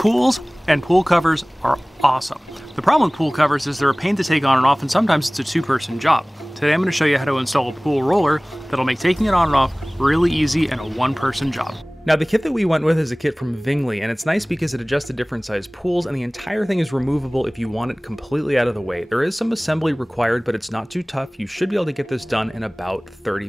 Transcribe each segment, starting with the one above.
Pools and pool covers are awesome. The problem with pool covers is they're a pain to take on and off and sometimes it's a two person job. Today I'm going to show you how to install a pool roller that'll make taking it on and off really easy and a one person job. Now the kit that we went with is a kit from Vingli, and it's nice because it adjusts to different size pools, and the entire thing is removable if you want it completely out of the way. There is some assembly required, but it's not too tough. You should be able to get this done in about 30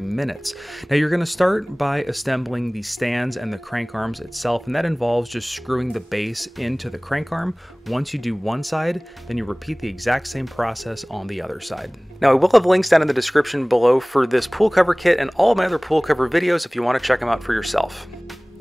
minutes. Now you're going to start by assembling the stands and the crank arms itself, and that involves just screwing the base into the crank arm. Once you do one side, then you repeat the exact same process on the other side. Now I will have links down in the description below for this pool cover kit and all of my other pool cover videos if you want to check them out for yourself.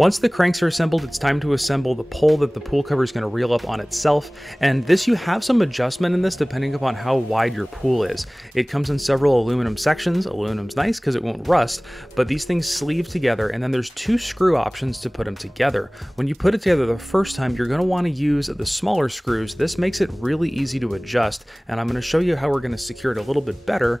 Once the cranks are assembled, it's time to assemble the pole that the pool cover is going to reel up on itself. And this, you have some adjustment in this depending upon how wide your pool is. It comes in several aluminum sections. Aluminum's nice because it won't rust, but these things sleeve together and then there's two screw options to put them together. When you put it together the first time, you're going to want to use the smaller screws. This makes it really easy to adjust and I'm going to show you how we're going to secure it a little bit better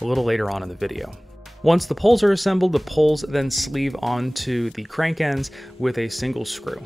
a little later on in the video. Once the poles are assembled, the poles then sleeve onto the crank ends with a single screw.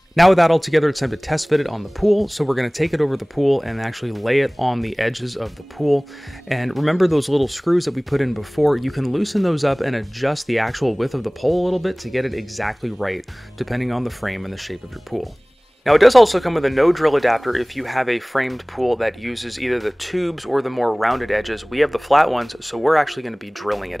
Now with that all together, it's time to test fit it on the pool. So we're gonna take it over the pool and actually lay it on the edges of the pool. And remember those little screws that we put in before, you can loosen those up and adjust the actual width of the pole a little bit to get it exactly right, depending on the frame and the shape of your pool. Now it does also come with a no drill adapter if you have a framed pool that uses either the tubes or the more rounded edges. We have the flat ones, so we're actually going to be drilling it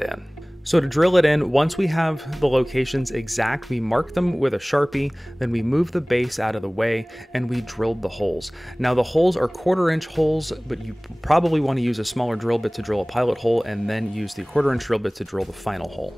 in. So to drill it in, once we have the locations exact, we mark them with a Sharpie, then we move the base out of the way and we drilled the holes. Now the holes are quarter inch holes, but you probably want to use a smaller drill bit to drill a pilot hole and then use the quarter inch drill bit to drill the final hole.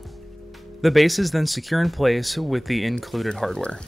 The base is then secure in place with the included hardware.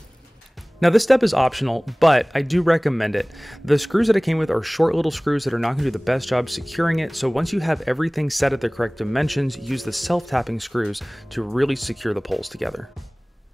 Now this step is optional, but I do recommend it. The screws that it came with are short little screws that are not going to do the best job securing it, so once you have everything set at the correct dimensions, use the self-tapping screws to really secure the poles together.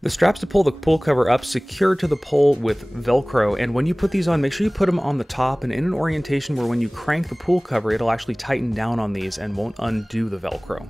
The straps to pull the pool cover up secure to the pole with Velcro, and when you put these on, make sure you put them on the top and in an orientation where when you crank the pool cover, it'll actually tighten down on these and won't undo the Velcro.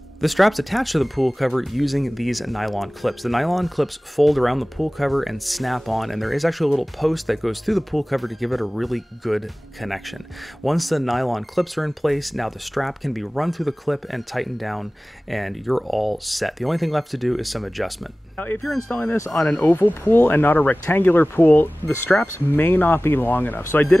The straps attach to the pool cover using these nylon clips. The nylon clips fold around the pool cover and snap on, and there is actually a little post that goes through the pool cover to give it a really good connection. Once the nylon clips are in place, now the strap can be run through the clip and tightened down, and you're all set. The only thing left to do is some adjustment. Now, if you're installing this on an oval pool and not a rectangular pool, the straps may not be long enough. So I did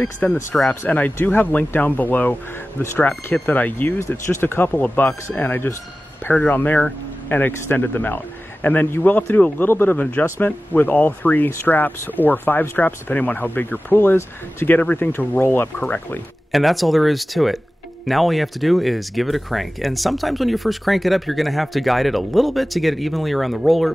extend the straps and I do have linked down below the strap kit that I used. It's just a couple of bucks and I just paired it on there, and extended them out. And then you will have to do a little bit of an adjustment with all three straps or five straps, depending on how big your pool is, to get everything to roll up correctly. And that's all there is to it. Now all you have to do is give it a crank. And sometimes when you first crank it up, you're gonna have to guide it a little bit to get it evenly around the roller,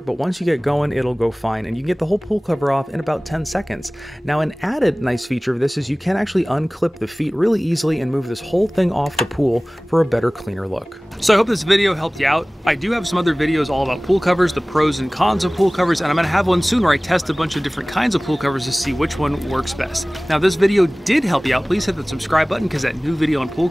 but once you get going, it'll go fine. And you can get the whole pool cover off in about 10 seconds. Now an added nice feature of this is you can actually unclip the feet really easily and move this whole thing off the pool for a better, cleaner look. So I hope this video helped you out. I do have some other videos all about pool covers, the pros and cons of pool covers, and I'm gonna have one soon where I test a bunch of different kinds of pool covers to see which one works best. Now if this video did help you out, please hit the subscribe button because that new video on pool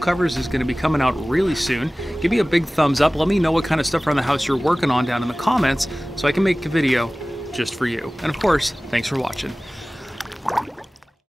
covers is going to be coming out really soon. Give me a big thumbs up. Let me know what kind of stuff around the house you're working on down in the comments so I can make a video just for you. And of course, thanks for watching.